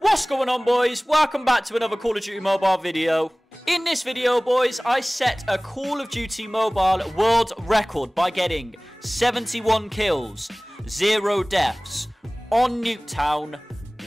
What's going on boys? Welcome back to another Call of Duty Mobile video. In this video boys, I set a Call of Duty Mobile world record by getting 71 kills, 0 deaths, on Nuketown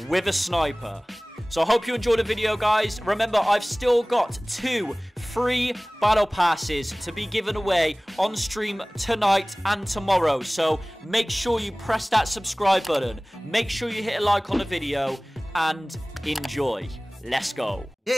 with a sniper. So I hope you enjoyed the video guys. Remember, I've still got two free battle passes to be given away on stream tonight and tomorrow. So make sure you press that subscribe button. Make sure you hit a like on the video and enjoy. Let's go. Yeah.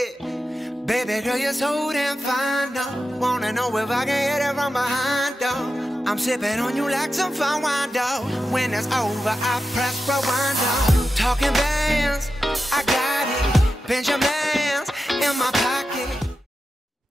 Baby girl, you're so damn fine, though. Wanna know if I can hit it from behind, though. I'm sipping on you like some fine wine, though. When it's over, I press rewind, though. Talking bands, I got it. Benjamins in my pocket.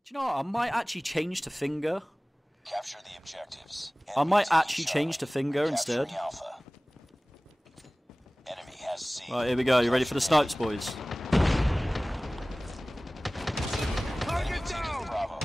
Do you know what? I might actually change to finger. Capture the objectives. I might actually taking change to finger instead. Alpha. Enemy has C. Right, here we go. You ready for the snipes, boys? Target down! Bravo.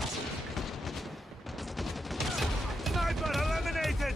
Sniper eliminated!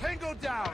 Tango down!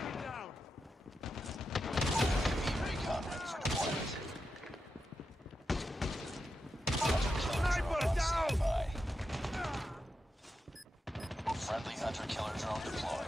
Friendly hunter-killer drone deployed.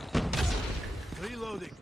Reloading.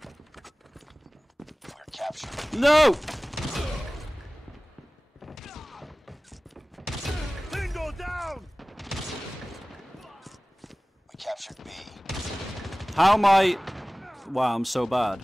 We're capturing. No! Tango down! We captured B. How am I... Wow, I'm so bad.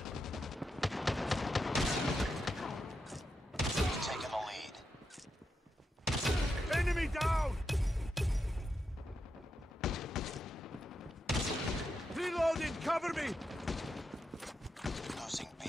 Cover me! Losing B.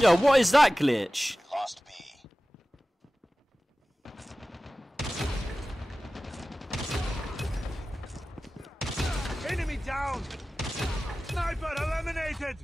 Yo, what is that glitch? Lost B. Enemy down! Sniper eliminated!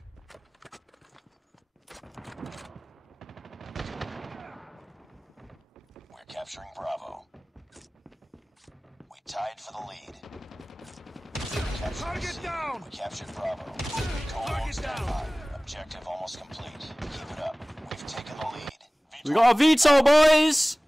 We're capturing Bravo. We tied for the lead. Capturing Target down! We captured Bravo. Total Target standby. down! Objective almost complete. Keep it up. We've taken the lead. We got a VTOL, boys!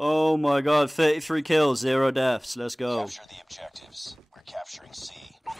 Oh my god, 33 kills, 0 deaths. Let's go. Capture the objectives. We're capturing C.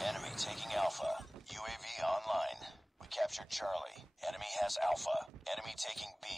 Enemy taking Alpha. UAV online. We captured Charlie. Enemy has Alpha. Enemy taking B.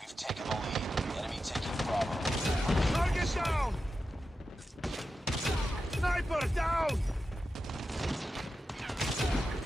We've taken the lead. Enemy taking Bravo. Target down! Sniper down!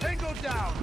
Tango down!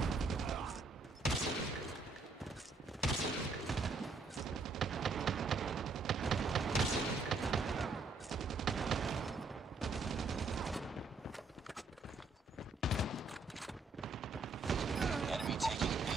Enemy taking B.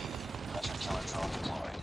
Hunter killer drone deployed.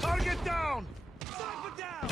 Target down! Sniper down!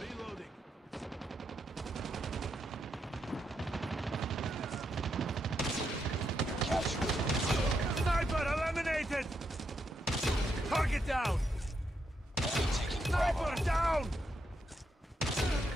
Reloading. Captured. Sniper eliminated! Target down! Sniper down!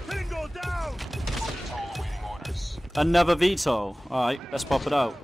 Tango down! Total awaiting orders. Another VTOL. Alright, let's pop it out.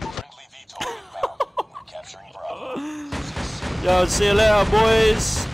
Friendly VTOL inbound. We're capturing Bravo. Losing C. Yo, see you later, boys.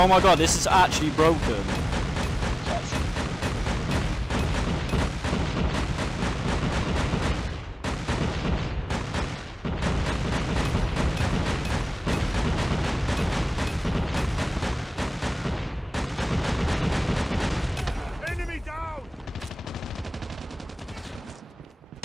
Oh my god, this is actually broken. Enemy down!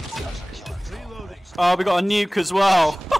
Hunter killer drone. Reloading. Oh, we got a nuke as well.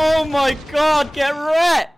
Oh my god, get wrecked!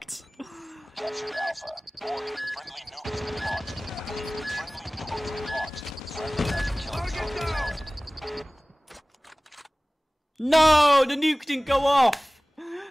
Captured Alpha. Warning. Friendly nuke has been launched. Friendly nuke has been launched. Friendly hunter killer Target drone down! No, the nuke didn't go off.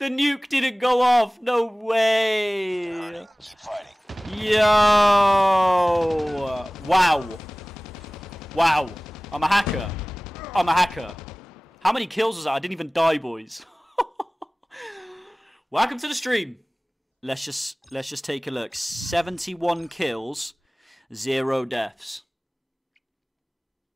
The nuke didn't go off. No way. Burning. Keep fighting. Yo. Wow. Wow. I'm a hacker. I'm a hacker. How many kills was that? I didn't even die, boys. Welcome to the stream. Let's just let's just take a look. 71 kills, 0 deaths.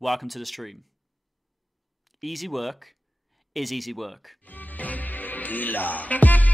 Welcome to the stream. Easy work is easy work. Killer.